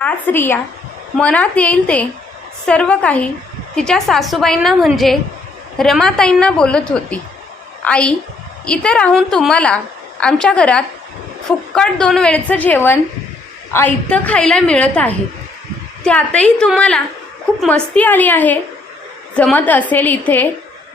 आज रिया मनात येईल ते सर्व काही तिच्या सासूबाईंना म्हणजे रमाताईंना बोलत होती. आई इथं राहून तुम्हाला आमच्या घरात फुक्कट दोन वेळचं जेवण आयतं खायला मिळत आहे. त्यातही तुम्हाला खूप मस्ती आली आहे. जमत असेल इथे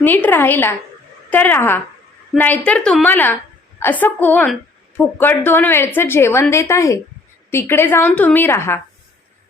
नीट राहिला तर राहा. नाहीतर तुम्हाला असं कोण फुकट दोन वेळचं जेवण देत आहे? तिकडे जाऊन तुम्ही राहा.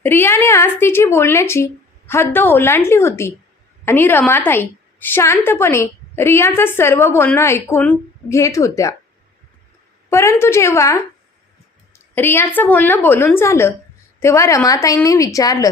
रियाने आज तिची बोलण्याची हद्द ओलांडली होती. आणि रमाताई शांतपणे रियाचं सर्व बोलणं ऐकून घेत होत्या. परंतु जेव्हा रियाचं बोलणं बोलून झालं तेव्हा रमाताईंनी विचारलं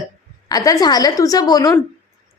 आता झालं तुझं बोलून?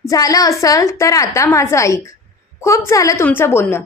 झालं असेल तर आता माझं ऐक. खूप झालं तुमचं बोलणं.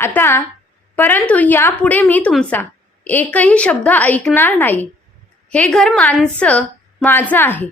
आता परंतु यापुढे मी तुमचा एकही शब्द ऐकणार नाही. हे घर माणसं माझं आहे.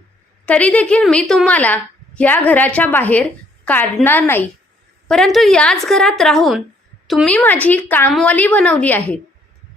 तरी देखील मी तुम्हाला या घराच्या बाहेर काढणार नाही. परंतु याच घरात राहून तुम्ही माझी कामवाली बनवली आहे.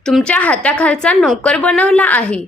तुमच्या हाताखालचा नोकर बनवला आहे.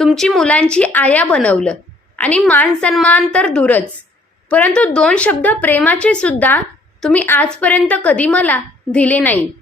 तुमची मुलांची आया बनवलं आणि मान सन्मान तर दूरच. परंतु दोन शब्द प्रेमाचे सुद्धा तुम्ही आजपर्यंत कधी मला दिले नाही.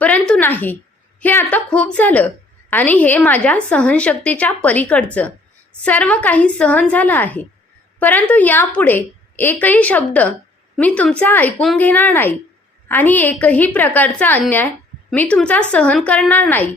परंतु नाही हे आता खूप झालं आणि हे माझ्या सहनशक्तीच्या पलीकडचं. सर्व काही सहन झालं आहे. परंतु यापुढे एकही शब्द मी तुमचा ऐकून घेणार नाही आणि एकही प्रकारचा अन्याय मी तुमचा सहन करणार नाही.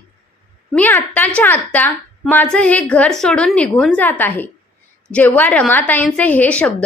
मी आत्ताच्या आत्ता माझं हे घर सोडून निघून जात आहे. जेव्हा रमाताईंचे हे शब्द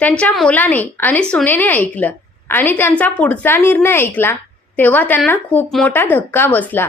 त्यांच्या मुलाने आणि सुनेने ऐकलं आणि त्यांचा पुढचा निर्णय ऐकला तेव्हा त्यांना खूप मोठा धक्का बसला.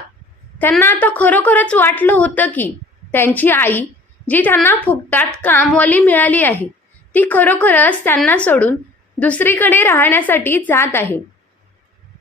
त्यांना आता खरोखरच वाटलं होतं की त्यांची आई जी त्यांना फुकटात कामवाली मिळाली आहे ती खरोखरच त्यांना सोडून दुसरीकडे राहण्यासाठी जात आहे.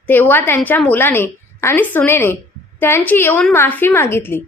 तेव्हा त्यांच्या मुलाने आणि सुनेने त्यांची येऊन माफी मागितली.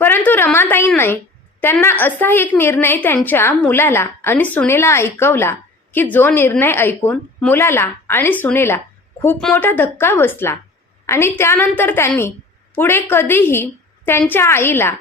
परंतु रमाताईंनी त्यांना असा एक निर्णय त्यांच्या मुलाला आणि सुनेला ऐकवला की जो निर्णय ऐकून मुलाला आणि सुनेला खूप मोठा धक्का बसला आणि त्यानंतर त्यांनी पुढे कधीही त्यांच्या आईला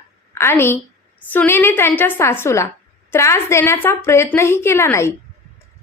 आणि सुनेने त्यांच्या सासूला त्रास देण्याचा प्रयत्नही केला नाही.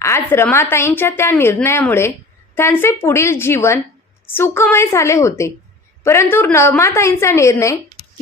आज रमाताईंच्या त्या निर्णयामुळे त्यांचे पुढील जीवन सुखमय झाले होते. परंतु रमाताईंचा निर्णय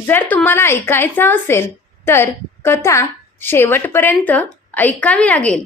जर तुम्हाला ऐकायचा असेल तर कथा शेवटपर्यंत ऐकावी लागेल.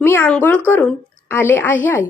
मी आंघोळ करून आले आहे आई.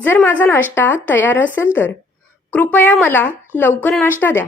जर माझा नाश्ता तयार असेल तर कृपया मला लवकर नाश्ता द्या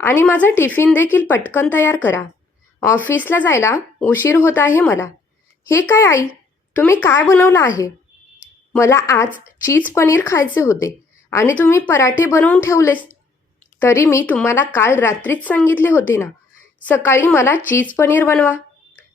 आणि माझा टिफिन देखील पटकन तयार करा. ऑफिसला जायला उशीर होत आहे मला. हे काय आई? तुम्ही काय बनवलं आहे? मला आज चीज पनीर खायचे होते आणि तुम्ही पराठे बनवून ठेवलेस. तरी मी तुम्हाला काल रात्रीच सांगितले होते ना. सकाळी मला चीज पनीर बनवा.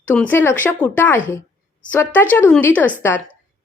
तुमचे लक्ष कुठं आहे? स्वतःच्या धुंदीत असतात.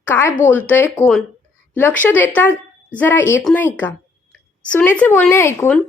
काय बोलतंय कोण? लक्ष देता जरा येत नाही का? सुनेचे बोलणे ऐकून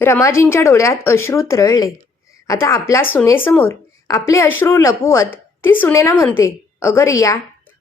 रमाजींच्या डोळ्यात अश्रू तरळले. आता आपल्या सुनेसमोर आपले अश्रू लपवत ती सुनेला म्हणते अगं रिया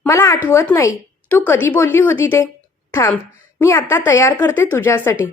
मला आठवत नाही तू कधी बोलली होती ते? थांब मी आता तयार करते तुझ्यासाठी.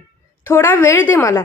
थोडा वेळ दे मला.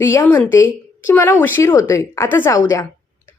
रिया म्हणते की मला उशीर होतोय आता जाऊ द्या.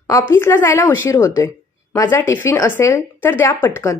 ऑफिसला जायला उशीर होतोय. माझा टिफिन असेल तर द्या पटकन.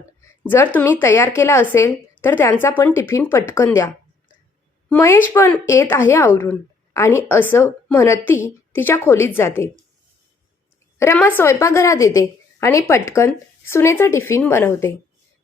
जर तुम्ही तयार केला असेल तर त्यांचा पण टिफिन पटकन द्या. महेश पण येत आहे आवरून आणि असं म्हणत ती तिच्या खोलीत जाते. रमा स्वयंपाकघरात येते आणि पटकन सुनेचा टिफिन बनवते.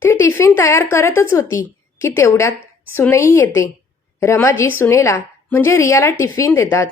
ती टिफिन तयार करतच होती की तेवढ्यात सुनेही येते. रमाजी सुनेला म्हणजे रियाला टिफिन देतात.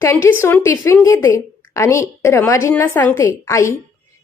त्यांची सून टिफिन घेते आणि रमाजींना सांगते आई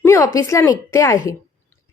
मी ऑफिसला निघते आहे.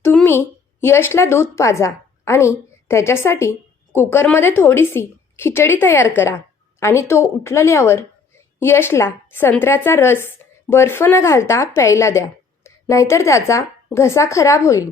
तुम्ही यशला दूध पाजा आणि त्याच्यासाठी कुकरमध्ये थोडीशी खिचडी तयार करा. आणि तो उठलेल्यावर यशला संत्र्याचा रस बर्फ न घालता प्यायला द्या. नाहीतर त्याचा घसा खराब होईल.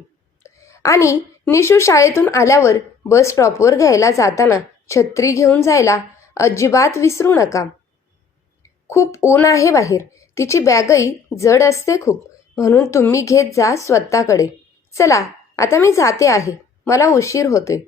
आणि निशू शाळेतून आल्यावर बस स्टॉपवर घ्यायला जाताना छत्री घेऊन जायला अजिबात विसरू नका. खूप ऊन आहे बाहेर. तिची बॅगही जड असते खूप. म्हणून तुम्ही घेत जा स्वतःकडे. चला आता मी जाते आहे. मला उशीर होतोय.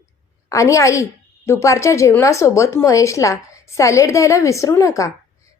आणि आई दुपारच्या जेवणासोबत महेशला सॅलेड द्यायला विसरू नका.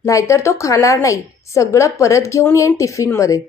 नाहीतर तो खाणार नाही. सगळं परत घेऊन येईन टिफिनमध्ये.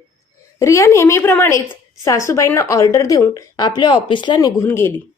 रिया नेहमीप्रमाणेच सासूबाईंना ऑर्डर देऊन आपल्या ऑफिसला निघून गेली.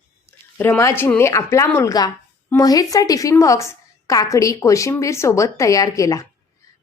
रमाजींनी आपला मुलगा महेशचा टिफिन बॉक्स काकडी कोशिंबीर सोबत तयार केला.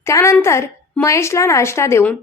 त्यानंतर महेशला नाश्ता देऊन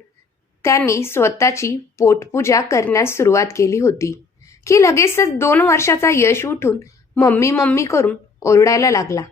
त्यांनी स्वतःची पोटपूजा करण्यास सुरुवात केली होती की लगेचच दोन वर्षाचा यश उठून मम्मी मम्मी करून ओरडायला लागला.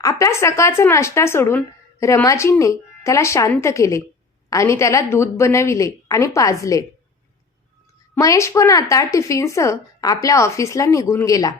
आपला सकाळचा नाश्ता सोडून रमाजींनी त्याला शांत केले आणि त्याला दूध बनविले आणि पाजले. महेश पण आता टिफिनसह आपल्या ऑफिसला निघून गेला.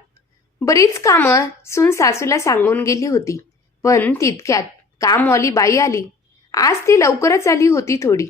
बरीच कामं सून सासूला सांगून गेली होती पण तितक्यात कामवाली बाई आली. आज ती लवकरच आली होती थोडी.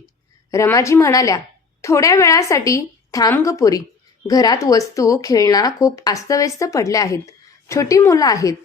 रमाजी म्हणाल्या थोड्या वेळासाठी थांब ग पोरी. घरात वस्तू खेळणा खूप अस्तव्यस्त पडल्या आहेत. छोटी मुलं आहेत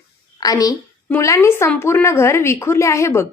आणि मुलांनी संपूर्ण घर विखुरले आहे बघ.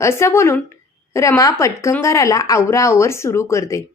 असं बोलून रमा पटकंगाराला आवराआवर सुरू करते.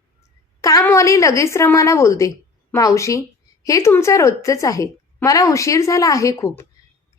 कामवाली लगेच रमाला बोलते मावशी हे तुमचं रोजचंच आहे. मला उशीर झाला आहे खूप.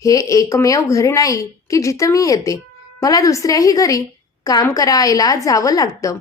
हे एकमेव घर नाही की जिथं मी येते. मला दुसऱ्याही घरी काम करायला जावं लागतं.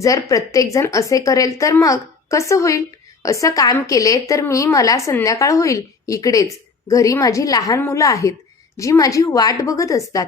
जर प्रत्येकजण असे करेल तर मग कसं होईल? असं काम केले तर मी मला संध्याकाळ होईल. इकडेच. घरी माझी लहान मुलं आहेत. जी माझी वाट बघत असतात.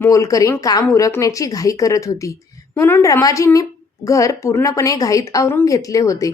मोलकरीण काम उरकण्याची घाई करत होती. म्हणून रमाजींनी घर पूर्णपणे घाईत आवरून घेतले होते.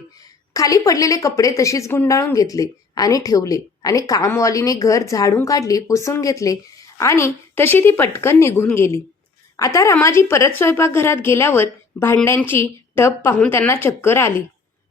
खाली पडलेले कपडे तशीच गुंडाळून घेतले आणि ठेवले आणि कामवालीने घर झाडून काढली पुसून घेतले आणि तशी ती पटकन निघून गेली. आता रमाजी परत स्वयंपाकघरात गेल्यावर भांड्यांची टप पाहून त्यांना चक्कर आली.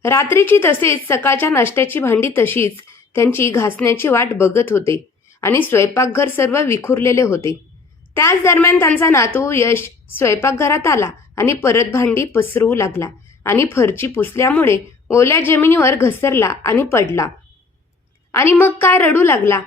रात्रीची तसेच सकाळच्या नाश्त्याची भांडी तशीच त्यांची घासण्याची वाट बघत होते. आणि स्वयंपाकघर सर्व विखुरलेले होते. त्याच दरम्यान त्यांचा नातू यश स्वयंपाकघरात आला आणि परत भांडी पसरवू लागला आणि फरची पुसल्यामुळे ओल्या जमिनीवर घसरला आणि पडला. आणि मग काय रडू लागला?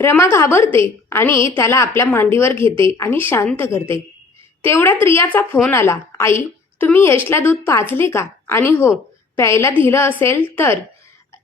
रमा घाबरते आणि त्याला आपल्या मांडीवर घेते आणि शांत करते. तेवढ्यात रियाचा फोन आला. आई तुम्ही यशला दूध पाजले का? आणि हो प्यायला दिलं असेल तर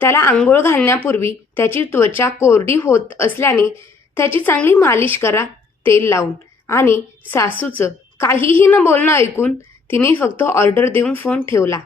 त्याला आंघोळ घालण्यापूर्वी त्याची त्वचा कोरडी होत असल्याने त्याची चांगली मालिश करा तेल लावून. आणि सासूचं काहीही न बोलणं ऐकून तिने फक्त ऑर्डर देऊन फोन ठेवला.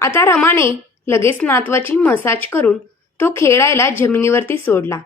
आता रमाने लगेच नातवाची मसाज करून तो खेळायला जमिनीवरती सोडला.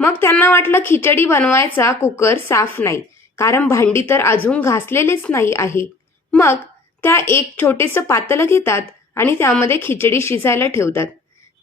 मग त्यांना वाटलं खिचडी बनवायचा कुकर साफ नाही कारण भांडी तर अजून घासलेलीच नाही आहे. मग त्या एक छोटेसं पातलं घेतात आणि त्यामध्ये खिचडी शिजायला ठेवतात.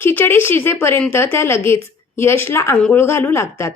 खिचडी शिजेपर्यंत त्या लगेच यशला आंघोळ घालू लागतात.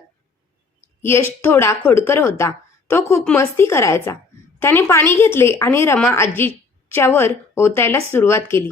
यश थोडा खोडकर होता. तो खूप मस्ती करायचा. त्याने पाणी घेतले आणि रमा आजीच्यावर ओतायला सुरुवात केली.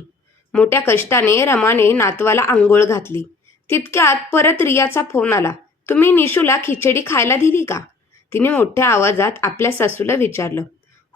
मोठ्या कष्टाने रमाने नातवाला आंघोळ घातली. तितक्यात परत रियाचा फोन आला. तुम्ही निशूला खिचडी खायला दिली का? तिने मोठ्या आवाजात आपल्या सासूला विचारलं.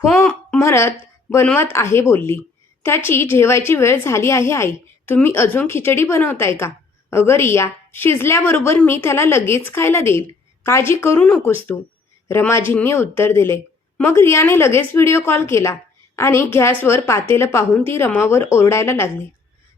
हो म्हणत बनवत आहे बोलली. त्याची जेवायची वेळ झाली आहे आई. तुम्ही अजून खिचडी बनवताय का? अगं रिया शिजल्याबरोबर मी त्याला लगेच खायला देईल काळजी करू नकोस तू. रमाजींनी उत्तर दिले. मग रियाने लगेच व्हिडिओ कॉल केला आणि गॅसवर पातेलं पाहून ती रमावर ओरडायला लागली.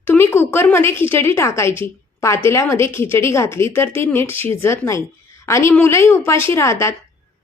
तुम्ही कुकरमध्ये खिचडी टाकायची. पातेल्यामध्ये खिचडी घातली तर ती नीट शिजत नाही आणि मुलंही उपाशी राहतात.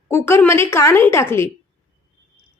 कुकरमध्ये का नाही टाकली?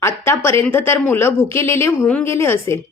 आत्तापर्यंत तर मुलं भुकेलेले होऊन गेले असेल.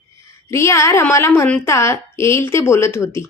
रिया रमाला म्हणता येईल ते बोलत होती.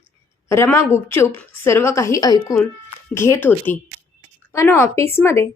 रमा गुपचूप सर्व काही ऐकून घेत होती. पण ऑफिसमध्ये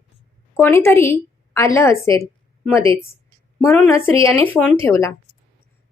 कोणीतरी आलं असेल मध्येच. म्हणूनच रियाने फोन ठेवला.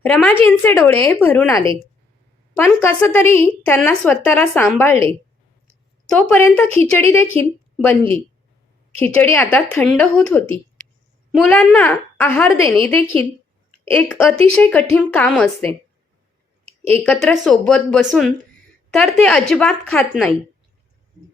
रमाजींचे डोळे भरून आले. पण कसं तरी त्यांना स्वतःला सांभाळले. तोपर्यंत खिचडी देखील बनली. खिचडी आता थंड होत होती. मुलांना आहार देणे देखील एक अतिशय कठीण काम असते. एकत्र सोबत बसून तर ते अजिबात खात नाही.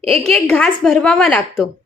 एक एक घास भरवावा लागतो.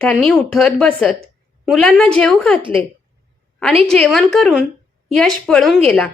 त्यांनी उठत बसत मुलांना जेवू घातले आणि जेवण करून यश पळून गेला.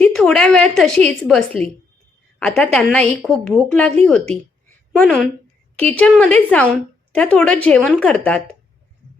ती थोड्या वेळ तशीच बसली. आता त्यांनाही खूप भूक लागली होती. म्हणून किचनमध्ये जाऊन त्या थोडं जेवण करतात.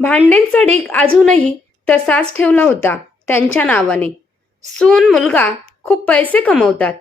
भांड्यांचा डीक अजूनही तसाच ठेवला होता. त्यांच्या नावाने. सून मुलगा खूप पैसे कमवतात.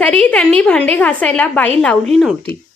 तरी त्यांनी भांडे घासायला बाई लावली नव्हती.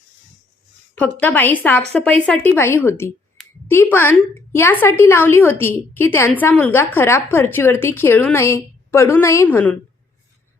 फक्त बाई साफसफाईसाठी बाई होती. ती पण यासाठी लावली होती की त्यांचा मुलगा खराब फरचीवरती खेळू नये पडू नये म्हणून.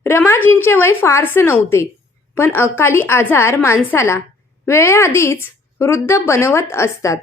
रमाजींचे वय फारसे नव्हते पण अकाली आजार माणसाला वेळेआधीच वृद्ध बनवत असतात.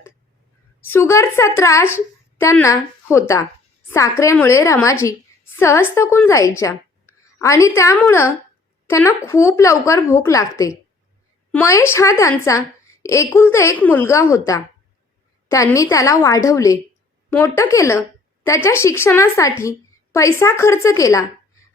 सुगरचा त्रास त्यांना होता. साखरेमुळे रमाजी सहज थकून जायच्या. आणि त्यामुळं त्यांना खूप लवकर भूक लागते. महेश हा त्यांचा एकुलता एक मुलगा होता. त्यांनी त्याला वाढवले. मोठं केलं. त्याच्या शिक्षणासाठी पैसा खर्च केला.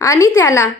आणि त्याला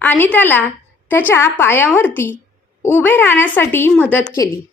आणि त्याला त्याच्या पायावरती उभे राहण्यासाठी मदत केली.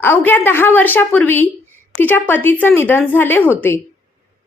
अवघ्या दहा वर्षापूर्वी तिच्या पतीचं निधन झाले होते.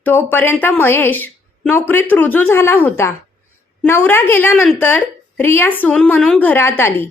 तोपर्यंत महेश नोकरीत रुजू झाला होता. नवरा गेल्यानंतर रिया सून म्हणून घरात आली.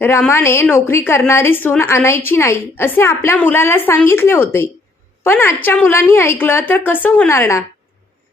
रमाने नोकरी करणारी सून आणायची नाही असे आपल्या मुलाला सांगितले होते. पण आजच्या मुलांनी ऐकलं तर कसं होणार ना?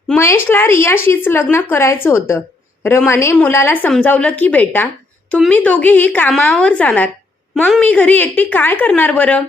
महेशला रियाशीच लग्न करायचं होतं. रमाने मुलाला समजावलं की बेटा तुम्ही दोघेही कामावर जाणार. मग मी घरी एकटी काय करणार बरं?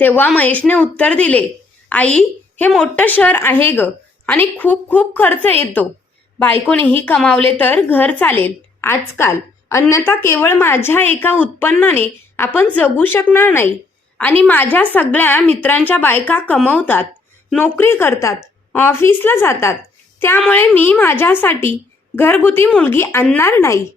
तेव्हा महेशने उत्तर दिले आई हे मोठं शहर आहे ग. आणि खूप खूप खर्च येतो. बायकोनेही कमावले तर घर चालेल. आजकाल अन्यथा केवळ माझ्या एका उत्पन्नाने आपण जगू शकणार नाही. आणि माझ्या सगळ्या मित्रांच्या बायका कमवतात नोकरी करतात ऑफिसला जातात. त्यामुळे मी माझ्यासाठी घरगुती मुलगी आणणार नाही.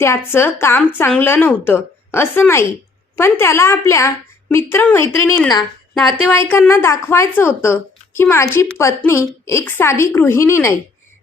त्याचं काम चांगलं नव्हतं असं नाही. पण त्याला आपल्या मित्रमैत्रिणींना नातेवाईकांना दाखवायचं होतं. की माझी पत्नी एक साधी गृहिणी नाही.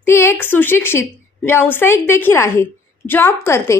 ती एक सुशिक्षित व्यावसायिक देखील आहे. जॉब करते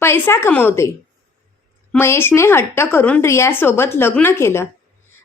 पैसा कमवते. महेशने हट्ट करून रियासोबत लग्न केलं.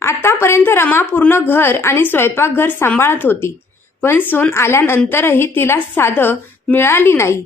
आतापर्यंत रमा पूर्ण घर आणि स्वयंपाकघर सांभाळत होती पण सून आल्यानंतरही तिला साधं मिळाली नाही.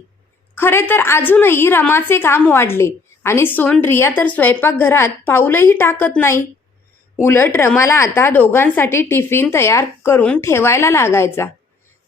खरे तर अजूनही रमाचे काम वाढले आणि सून रिया तर स्वयंपाकघरात पाऊलही टाकत नाही. उलट रमाला आता दोघांसाठी टिफिन तयार करून ठेवायला लागायचा.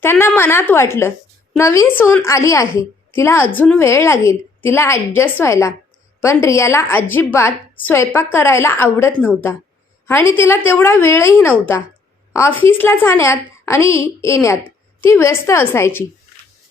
त्यांना मनात वाटलं नवीन सून आली आहे. तिला अजून वेळ लागेल तिला ॲडजस्ट व्हायला. पण रियाला अजिबात स्वयंपाक करायला आवडत नव्हता. आणि तिला तेवढा वेळही नव्हता. ऑफिसला जाण्यात आणि येण्यात ती व्यस्त असायची.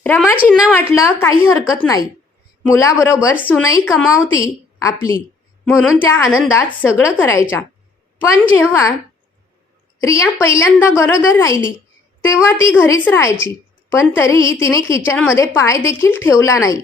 रमाजींना वाटलं काही हरकत नाही. मुलाबरोबर सुनई कमावती आपली म्हणून त्या आनंदात सगळं करायच्या. पण जेव्हा रिया पहिल्यांदा गरोदर राहिली तेव्हा ती घरीच राहायची. पण तरीही तिने किचनमध्ये पाय देखील ठेवला नाही.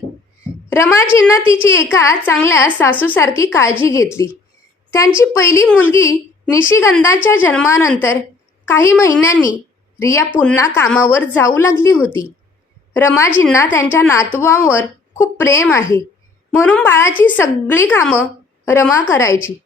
रमाजींना तिची एका चांगल्या सासूसारखी काळजी घेतली. त्यांची पहिली मुलगी निशिगंधाच्या जन्मानंतर काही महिन्यांनी रिया पुन्हा कामावर जाऊ लागली होती. रमाजींना त्यांच्या नातवावर खूप प्रेम आहे. म्हणून बाळाची सगळी कामं रमा करायची.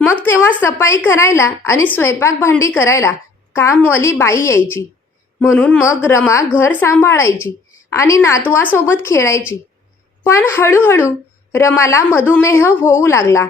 मग तेव्हा सफाई करायला आणि स्वयंपाक भांडी करायला कामवाली बाई यायची. म्हणून मग रमा घर सांभाळायची आणि नातवासोबत खेळायची. पण हळूहळू रमाला मधुमेह होऊ लागला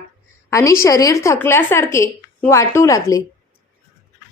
आणि शरीर थकल्यासारखे वाटू लागले.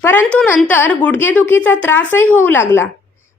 परंतु नंतर गुडघेदुखीचा त्रासही होऊ लागला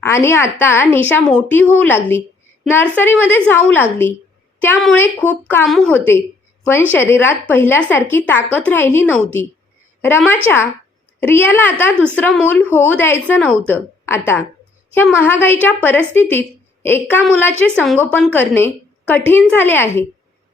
आणि आता निशा मोठी होऊ लागली. नर्सरीमध्ये जाऊ लागली. त्यामुळे खूप काम होते. पण शरीरात पहिल्यासारखी ताकद राहिली नव्हती. रमाच्या रियाला आता दुसरं मूल होऊ द्यायचं नव्हतं. आता ह्या महागाईच्या परिस्थितीत एका मुलाचे संगोपन करणे कठीण झाले आहे.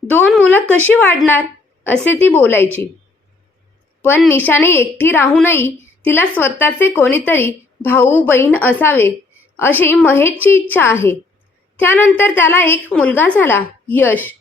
दोन मुलं कशी वाढणार? असे ती बोलायची. पण निशाने एकटी राहूनही तिला स्वतःचे कोणीतरी भाऊ बहीण असावे अशी महेशची इच्छा आहे. त्यानंतर त्याला एक मुलगा झाला यश.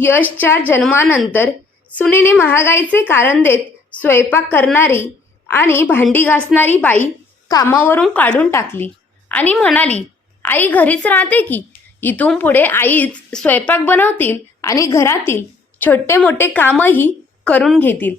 यशच्या जन्मानंतर सुनेने महागाईचे कारण देत स्वयंपाक करणारी आणि भांडी घासणारी बाई कामावरून काढून टाकली. आणि म्हणाली आई घरीच राहते की? इथून पुढे आईच स्वयंपाक बनवतील आणि घरातील छोटे मोठे कामही करून घेतील.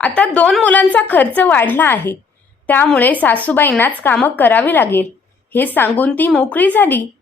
आता दोन मुलांचा खर्च वाढला आहे. त्यामुळे सासूबाईंनाच कामं करावी लागेल. हे सांगून ती मोकळी झाली.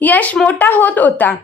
यश मोठा होत होता.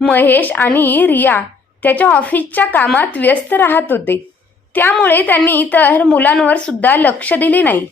महेश आणि रिया त्याच्या ऑफिसच्या कामात व्यस्त राहत होते. त्यामुळे त्यांनी इतर मुलांवर सुद्धा लक्ष दिले नाही.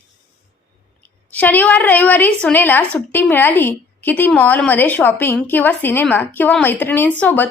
शनिवार रविवारी सुनेला सुट्टी मिळाली की ती मॉलमध्ये शॉपिंग किंवा सिनेमा किंवा मैत्रिणींसोबत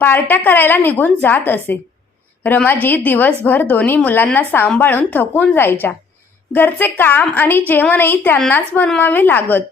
पार्ट्या करायला निघून जात असे. रमाजी दिवसभर दोन्ही मुलांना सांभाळून थकून जायच्या. घरचे काम आणि जेवणही त्यांनाच बनवावे लागत.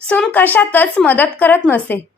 सून कशातच मदत करत नसे.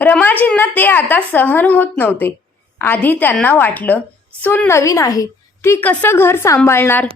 रमाजींना ते आता सहन होत नव्हते. आधी त्यांना वाटलं सून नवीन आहे ती कसं घर सांभाळणार?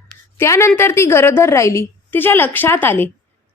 त्यानंतर ती गरोदर राहिली तिच्या लक्षात आले.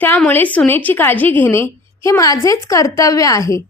त्यामुळे सुनेची काळजी घेणे हे माझेच कर्तव्य आहे.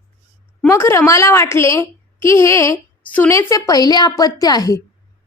मग रमाला वाटले की हे सुनेचे पहिले आपत्य आहे.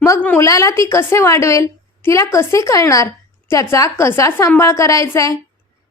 मग मुलाला ती कसे वाढवेल? तिला कसे कळणार? त्याचा कसा सांभाळ करायचा आहे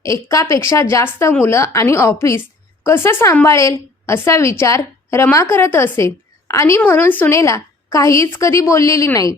एकापेक्षा जास्त मुलं आणि ऑफिस कसं सांभाळेल असा विचार रमा करत असे. आणि म्हणून सुनेला काहीच कधी बोललेली नाही.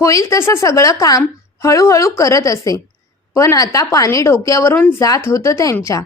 होईल तसं सगळं काम हळूहळू करत असे. पण आता पाणी डोक्यावरून जात होतं त्यांच्या.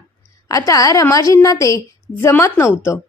आता रमाजींना ते जमत नव्हतं.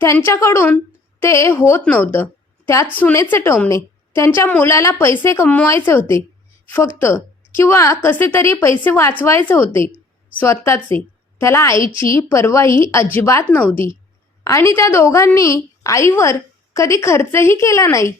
त्यांच्याकडून ते होत नव्हतं. त्यात सुनेचे टोमणे. त्यांच्या मुलाला पैसे कमवायचे होते. फक्त किंवा कसे तरी पैसे वाचवायचे होते. स्वतःचे. त्याला आईची पर्वाही अजिबात नव्हती. आणि त्या दोघांनी आईवर कधी खर्चही केला नाही.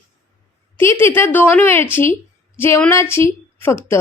ती तिथं दोन वेळची जेवणाची फक्त.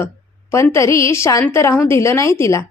पण तरी शांत राहून दिलं नाही तिला.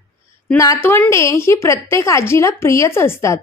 नातवंडे ही प्रत्येक आजीला प्रियच असतात.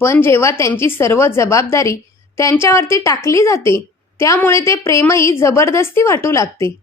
पण जेव्हा त्यांची सर्व जबाबदारी त्यांच्यावरती टाकली जाते त्यामुळे ते प्रेमही जबरदस्ती वाटू लागते.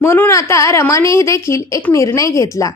म्हणून आता रमानेही देखील एक निर्णय घेतला.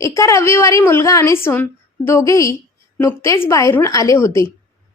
एका रविवारी मुलगा आणि सून दोघेही नुकतेच बाहेरून आले होते.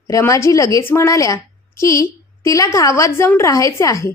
रमाजी लगेच म्हणाल्या की तिला गावात जाऊन राहायचे आहे.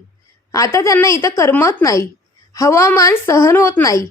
आता त्यांना इथं करमत नाही. हवामान सहन होत नाही.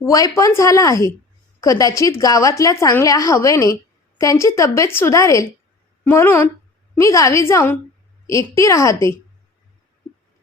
वय पण झालं आहे. कदाचित गावातल्या चांगल्या हवेने त्यांची तब्येत सुधारेल. म्हणून मी गावी जाऊन एकटी राहते.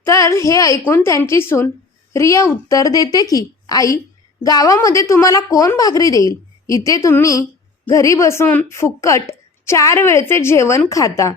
तर हे ऐकून त्यांची सून रिया उत्तर देते की आई गावामध्ये तुम्हाला कोण भाकरी देईल? इथे तुम्ही घरी बसून फुकट चार वेळचे जेवण खाता.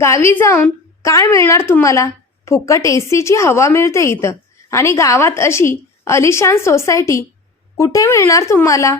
गावी जाऊन काय मिळणार तुम्हाला? फुकट ए सीची हवा मिळते इथं. आणि गावात अशी अलिशान सोसायटी कुठे मिळणार तुम्हाला?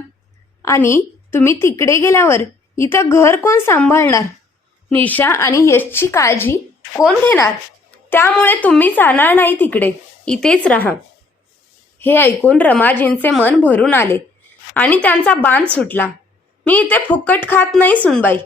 आणि तुम्ही तिकडे गेल्यावर इथं घर कोण सांभाळणार? निशा आणि यशची काळजी कोण घेणार? त्यामुळे तुम्ही जाणार नाही तिकडे. इथेच राहा. हे ऐकून रमाजींचे मन भरून आले. आणि त्यांचा बांध सुटला. मी इथे फुकट खात नाही सुनबाई.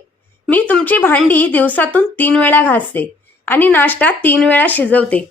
मी तुमची भांडी दिवसातून तीन वेळा घासते आणि नाश्ता तीन वेळा शिजवते.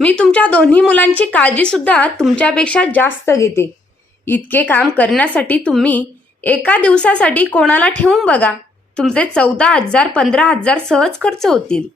मी तुमच्या दोन्ही मुलांची काळजी सुद्धा तुमच्यापेक्षा जास्त घेते. इतके काम करण्यासाठी तुम्ही एका दिवसासाठी कोणाला ठेवून बघा. तुमचे चौदा हजार पंधरा हजार सहज खर्च होतील.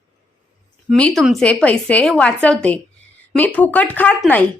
मी तुमचे पैसे वाचवते. मी फुकट खात नाही.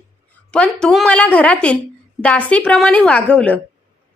पण तू मला घरातील दासीप्रमाणे वागवलं.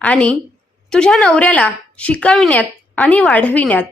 आणि तुझ्या नवऱ्याला शिकविण्यात आणि वाढविण्यात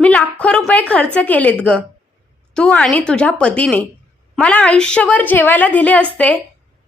मी लाखो रुपये खर्च केलेत ग. तू आणि तुझ्या पतीने मला आयुष्यभर जेवायला दिले असते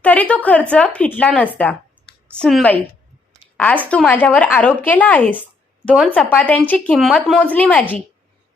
तरी तो खर्च फिटला नसता. सुनबाई आज तू माझ्यावर आरोप केला आहेस. दोन चपात्यांची किंमत मोजली माझी.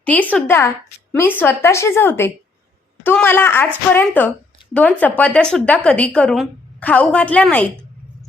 ती सुद्धा मी स्वतः शिजवते तू मला आजपर्यंत दोन चपात्या सुद्धा कधी करून खाऊ घातल्या नाहीत.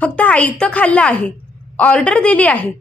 फक्त आईत खाल्लं आहे. ऑर्डर दिली आहे.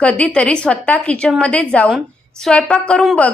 कधीतरी स्वतः किचनमध्ये जाऊन स्वयंपाक करून बघ.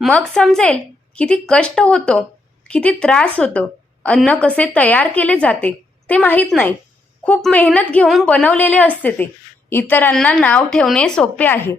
मग समजेल किती कष्ट होतो किती त्रास होतो अन्न कसे तयार केले जाते ते माहीत नाही. खूप मेहनत घेऊन बनवलेले असते ते. इतरांना नाव ठेवणे सोपे आहे.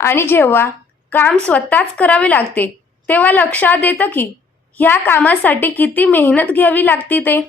आणि जेव्हा काम स्वतःच करावे लागते तेव्हा लक्षात येतं की ह्या कामासाठी किती मेहनत घ्यावी लागते ते.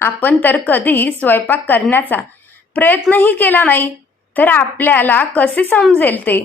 आपण तर कधी स्वयंपाक करण्याचा प्रयत्नही केला नाही तर आपल्याला कसे समजेल ते?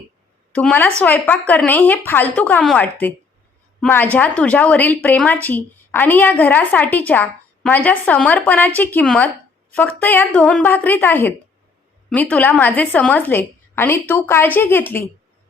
तुम्हाला स्वयंपाक करणे हे फालतू काम वाटते. माझ्या तुझ्यावरील प्रेमाची आणि या घरासाठीच्या माझ्या समर्पणाची किंमत फक्त या दोन भाकरीत आहेत. मी तुला माझे समजले आणि तू काळजी घेतली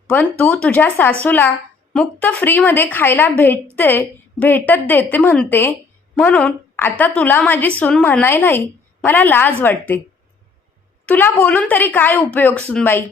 पण तू तुझ्या सासूला मुक्त फ्रीमध्ये खायला भेटते भेटत देते म्हणते म्हणून आता तुला माझी सून म्हणायलाही मला लाज वाटते. तुला बोलून तरी काय उपयोग सुनबाई?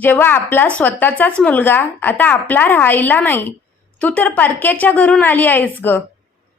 जेव्हा आपला स्वतःचाच मुलगा आता आपला राहिला नाही तू तर परक्याच्या घरून आली आहेस ग.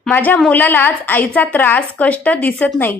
माझ्या मुलालाच आईचा त्रास कष्ट दिसत नाही.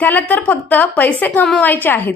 त्याला तर फक्त पैसे कमवायचे आहेत.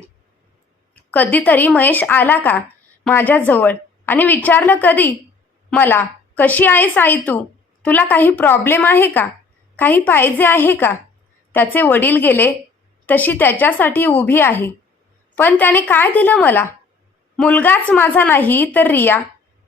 कधीतरी महेश आला का माझ्याजवळ? आणि विचारलं कधी? मला. कशी आहेस आई तू? तुला काही प्रॉब्लेम आहे का? काही पाहिजे आहे का? त्याचे वडील गेले तशी त्याच्यासाठी उभी आहे. पण त्याने काय दिलं मला? मुलगाच माझा नाही तर रिया.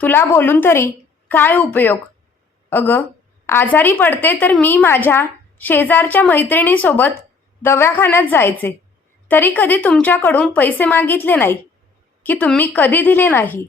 तुला बोलून तरी काय उपयोग? अगं आजारी पडते तर मी माझ्या शेजारच्या मैत्रिणीसोबत दवाखान्यात जायचे. तरी कधी तुमच्याकडून पैसे मागितले नाही की तुम्ही कधी दिले नाही.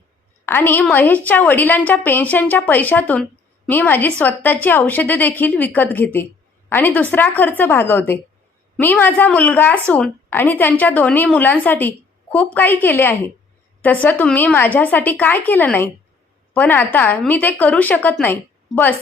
आणि महेशच्या वडिलांच्या पेन्शनच्या पैशातून मी माझी स्वतःची औषधे देखील विकत घेते आणि दुसरा खर्च भागवते. मी माझा मुलगा असून आणि त्यांच्या दोन्ही मुलांसाठी खूप काही केले आहे. तसं तुम्ही माझ्यासाठी काय केलं नाही? पण आता मी ते करू शकत नाही. बस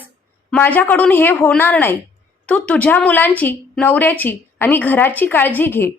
माझ्याकडून हे होणार नाही. तू तुझ्या मुलांची नवऱ्याची आणि घराची काळजी घे.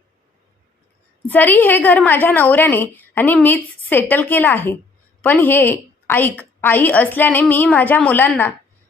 जरी हे घर माझ्या नवऱ्याने आणि मीच सेटल केलं आहे पण हे ऐक आई असल्याने मी माझ्या मुलांना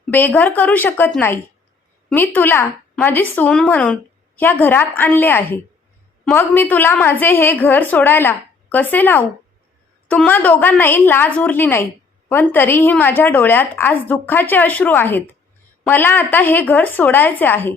बेघर करू शकत नाही. मी तुला माझी सून म्हणून ह्या घरात आणले आहे. मग मी तुला माझे हे घर सोडायला कसे लावू? तुम्हा दोघांनाही लाज उरली नाही पण तरीही माझ्या डोळ्यात आज दुःखाचे अश्रू आहेत. मला आता हे घर सोडायचे आहे.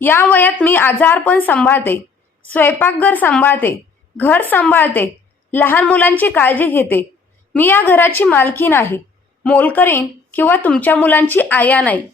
या वयात मी आजारपण सांभाळते स्वयंपाकघर सांभाळते घर सांभाळते लहान मुलांची काळजी घेते. मी या घराची मालकी आहे मोलकरीन किंवा तुमच्या मुलांची आया नाही.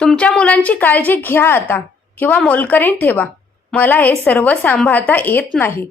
तुमच्या मुलांची काळजी घ्या आता. किंवा मोलकरीण ठेवा. मला हे सर्व सांभाळता येत नाही.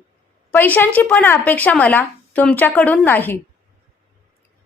पैशांची पण अपेक्षा मला तुमच्याकडून नाही.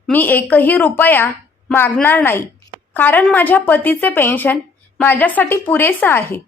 मी एकही रुपया मागणार नाही. कारण माझ्या पतीचे पेन्शन माझ्यासाठी पुरेसं आहे.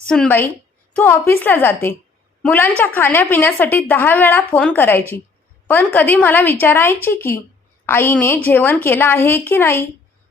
सुनबाई तू ऑफिसला जाते. मुलांच्या खाण्यापिण्यासाठी दहा वेळा फोन करायची. पण कधी मला विचारायची की आईने जेवण केलं आहे की नाही?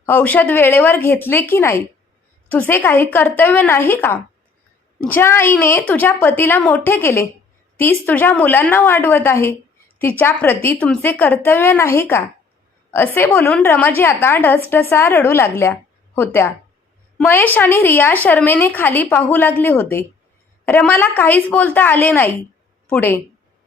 औषध वेळेवर घेतले की नाही? तुझे काही कर्तव्य नाही का? ज्या आईने तुझ्या पतीला मोठे केले तीच तुझ्या मुलांना वाढवत आहे. तिच्या प्रती तुमचे कर्तव्य नाही का? असे बोलून रमाजी आता ढसढसा रडू लागल्या होत्या. महेश आणि रिया शर्मेने खाली पाहू लागले होते. रमाला काहीच बोलता आले नाही. पुढे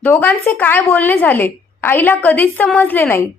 दोघांचे काय बोलणे झाले? आईला कधीच समजले नाही.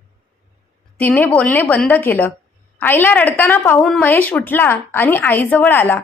तिने बोलणे बंद केलं. आईला रडताना पाहून महेश उठला आणि आईजवळ आला.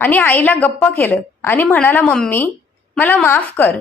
आणि आईला गप्प केलं आणि म्हणाला मम्मी मला माफ कर.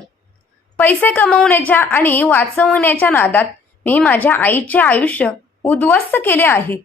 पैसे कमवण्याच्या आणि वाचवण्याच्या नादात मी माझ्या आईचे आयुष्य उद्ध्वस्त केले आहे.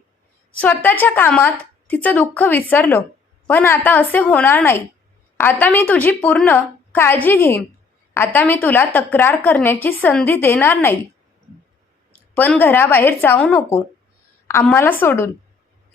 स्वतःच्या कामात तिचं दुःख विसरलो पण आता असे होणार नाही. आता मी तुझी पूर्ण काळजी घेईन. आता मी तुला तक्रार करण्याची संधी देणार नाही. पण घराबाहेर जाऊ नको. आम्हाला सोडून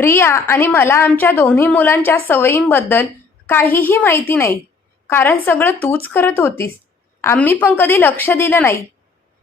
रिया आणि मला आमच्या दोन्ही मुलांच्या सवयींबद्दल काहीही माहिती नाही. कारण सगळं तूच करत होतीस. आम्ही पण कधी लक्ष दिलं नाही.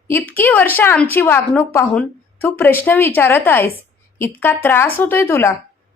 इतकी वर्ष आमची वागणूक पाहून तू प्रश्न विचारत आहेस. इतका त्रास होतोय तुला.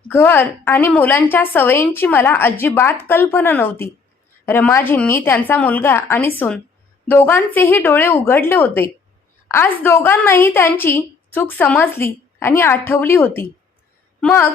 घर आणि मुलांच्या सवयींची मला अजिबात कल्पना नव्हती. रमाजींनी त्यांचा मुलगा आणि सून दोघांचेही डोळे उघडले होते. आज दोघांनाही त्यांची चूक समजली आणि आठवली होती. मग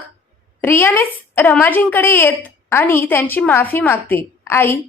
रियानेच रमाजींकडे येत आणि त्यांची माफी मागते. आई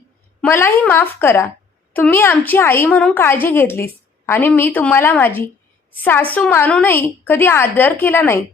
मलाही माफ करा. तुम्ही आमची आई म्हणून काळजी घेतलीस आणि मी तुम्हाला माझी सासू मानूनही कधी आदर केला नाही.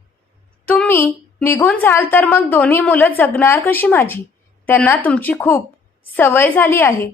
तुम्ही निघून जाल तर मग दोन्ही मुलं जगणार कशी माझी? त्यांना तुमची खूप सवय झाली आहे.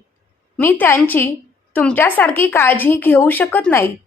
मी त्यांची तुमच्यासारखी काळजी घेऊ शकत नाही.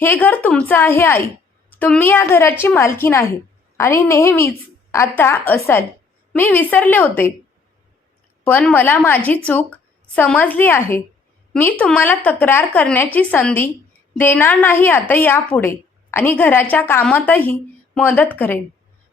हे घर तुमचं आहे आई. तुम्ही या घराची मालकी आहे. आणि नेहमीच आता असाल. मी विसरले होते. पण मला माझी चूक समजली आहे. मी तुम्हाला तक्रार करण्याची संधी देणार नाही आता यापुढे आणि घराच्या कामातही मदत करेन.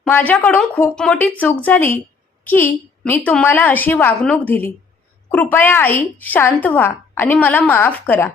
माझ्याकडून खूप मोठी चूक झाली की मी तुम्हाला अशी वागणूक दिली. कृपया आई शांत व्हा आणि मला माफ करा.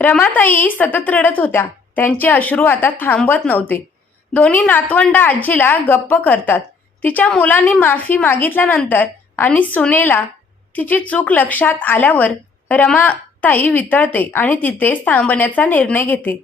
रमाताई सतत रडत होत्या. त्यांचे अश्रू आता थांबत नव्हते. दोन्ही नातवंड आजीला गप्प करतात. तिच्या मुलांनी माफी मागितल्यानंतर आणि सुनेला तिची चूक लक्षात आल्यावर रमाताई वितळते आणि तिथेच थांबण्याचा निर्णय घेते.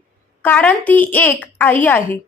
कारण ती एक आई आहे.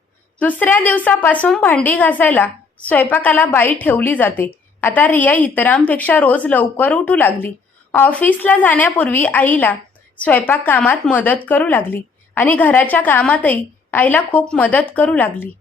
दुसऱ्या दिवसापासून भांडी घासायला स्वयंपाकाला बाई ठेवली जाते. आता रिया इतरांपेक्षा रोज लवकर उठू लागली. ऑफिसला जाण्यापूर्वी आईला स्वयंपाक कामात मदत करू लागली आणि घराच्या कामातही आईला खूप मदत करू लागली.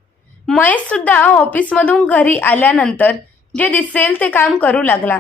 महेशसुद्धा ऑफिसमधून घरी आल्यानंतर जे दिसेल ते काम करू लागला.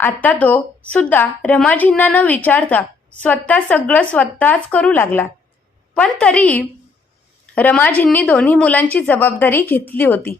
आत्ता तो सुद्धा रमाजींना न विचारता स्वतः सगळं स्वतःच करू लागला. पण तरी रमाजींनी दोन्ही मुलांची जबाबदारी घेतली होती.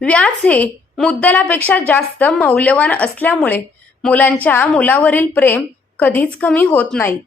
व्याज हे मुद्दलापेक्षा जास्त मौल्यवान असल्यामुळे मुलांच्या मुलावरील प्रेम कधीच कमी होत नाही.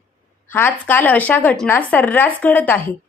आजकाल अशा घटना सर्रास घडत आहे.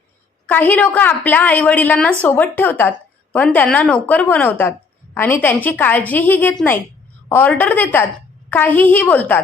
काही लोक आपल्या आईवडिलांना सोबत ठेवतात पण त्यांना नोकर बनवतात आणि त्यांची काळजीही घेत नाहीत. ऑर्डर देतात काहीही बोलतात.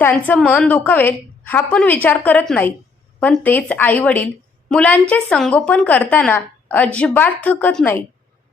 त्यांचं मन दुखावेल हा पण विचार करत नाही पण तेच आईवडील मुलांचे संगोपन करताना अजिबात थकत नाही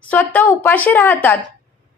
स्वतः उपाशी राहतात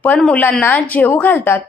पण मुलांना जेवू घालतात.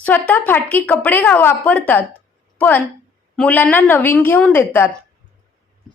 स्वतः फाटकी कपडे घा वापरतात पण मुलांना नवीन घेऊन देतात.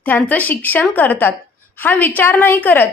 त्यांचं शिक्षण करतात हा विचार नाही करत.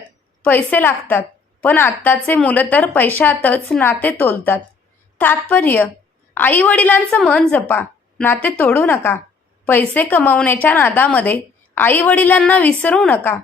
पैसे लागतात. पण आत्ताचे मुलं तर पैशातच नाते तोलतात. तात्पर्य आई वडिलांचं मन जपा. नाते तोडू नका. पैसे कमवण्याच्या नादामध्ये आई वडिलांना विसरू नका.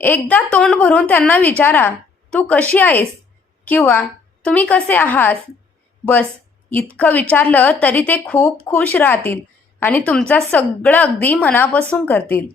एकदा तोंड भरून त्यांना विचारा तू कशी आहेस? किंवा तुम्ही कसे आहात? बस इतकं विचारलं तरी ते खूप खुश राहतील आणि तुमचं सगळं अगदी मनापासून करतील.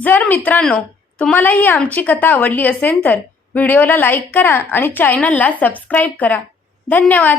जर मित्रांनो तुम्हाला ही आमची कथा आवडली असेल तर व्हिडिओला लाईक करा आणि चॅनलला सबस्क्राईब करा. धन्यवाद.